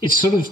it's sort of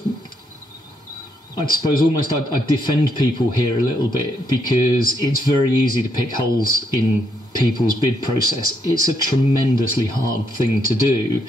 I suppose almost I'd, I'd, defend people here a little bit because it's very easy to pick holes in people's bid process. It's a tremendously hard thing to do,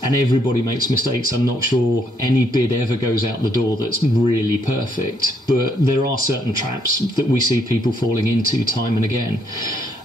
and everybody makes mistakes. I'm not sure any bid ever goes out the door that's really perfect, but there are certain traps that we see people falling into time and again.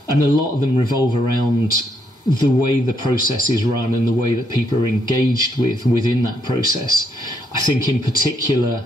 And a lot of them revolve around the way the process is run and the way that people are engaged with within that process. I think, in particular,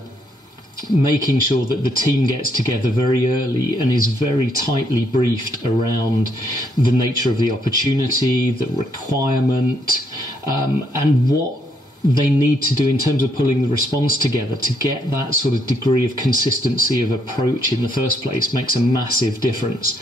making sure that the team gets together very early and is very tightly briefed around the nature of the opportunity, the requirement, um, and what they need to do in terms of pulling the response together to get that sort of degree of consistency of approach in the first place makes a massive difference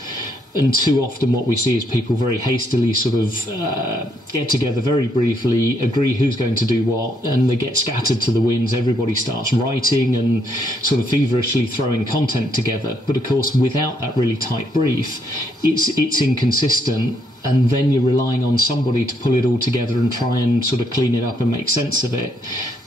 and too often what we see is people very hastily sort of uh, get together very briefly, agree who's going to do what, and they get scattered to the winds. Everybody starts writing and sort of feverishly throwing content together. But of course, without that really tight brief, it's it's inconsistent. And then you're relying on somebody to pull it all together and try and sort of clean it up and make sense of it.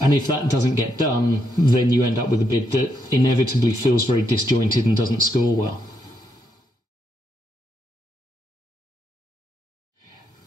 And if that doesn't get done, then you end up with a bid that inevitably feels very disjointed and doesn't score well.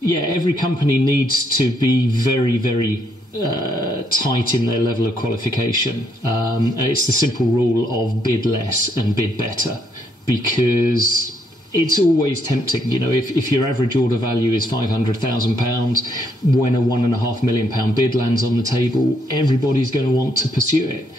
Yeah, every company needs to be very, very uh, tight in their level of qualification. Um, it's the simple rule of bid less and bid better because it's always tempting. You know, if, if your average order value is £500,000, when a £1.5 million bid lands on the table, everybody's going to want to pursue it.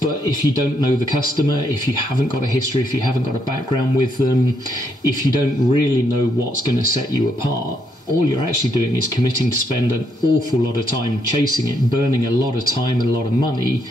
But if you don't know the customer, if you haven't got a history, if you haven't got a background with them, if you don't really know what's going to set you apart, all you're actually doing is committing to spend an awful lot of time chasing it, burning a lot of time and a lot of money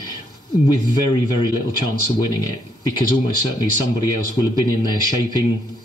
with very, very little chance of winning it because almost certainly somebody else will have been in there shaping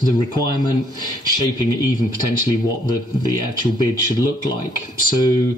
the requirement, shaping even potentially what the, the actual bid should look like. So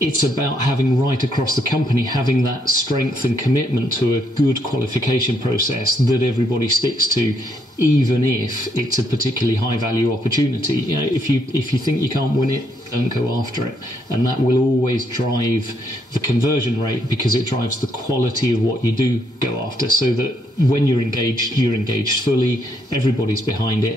it's about having right across the company having that strength and commitment to a good qualification process that everybody sticks to even if it's a particularly high value opportunity. You know, if you if you think you can't win it, don't go after it, and that will always drive the conversion rate because it drives the quality of what you do go after. So that when you're engaged, you're engaged fully. Everybody's behind it,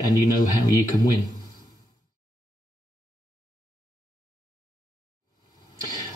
and you know how you can win.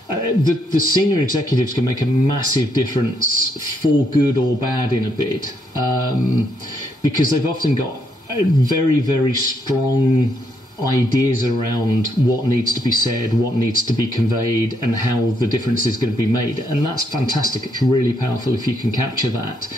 Uh, the, the, senior executives can make a massive difference for good or bad in a bid. Um, because they've often got very, very strong ideas around what needs to be said, what needs to be conveyed, and how the difference is going to be made. And that's fantastic. It's really powerful if you can capture that.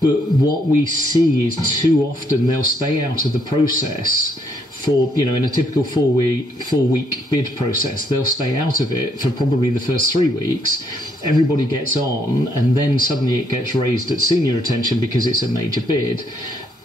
But what we see is too often they'll stay out of the process for you know in a typical four week four week bid process they'll stay out of it for probably the first three weeks. Everybody gets on and then suddenly it gets raised at senior attention because it's a major bid.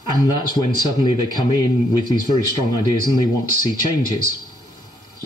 And that's when suddenly they come in with these very strong ideas and they want to see changes.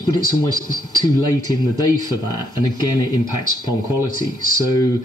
But it's almost too late in the day for that. And again it impacts upon quality. So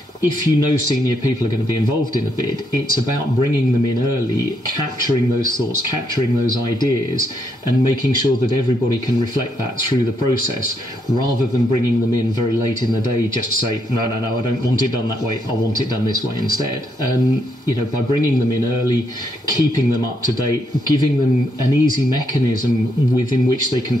if you know senior people are going to be involved in a bid, it's about bringing them in early, capturing those thoughts, capturing those ideas, and making sure that everybody can reflect that through the process rather than bringing them in very late in the day just to say, no, no, no, I don't want it done that way, I want it done this way instead. And, you know, by bringing them in early, keeping them up to date, giving them an easy mechanism within which they can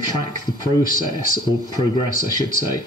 track the process or progress, I should say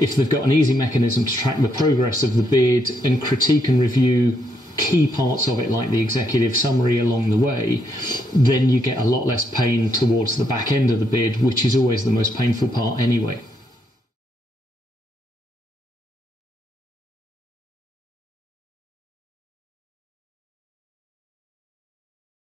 if they've got an easy mechanism to track the progress of the bid and critique and review key parts of it, like the executive summary along the way, then you get a lot less pain towards the back end of the bid, which is always the most painful part anyway.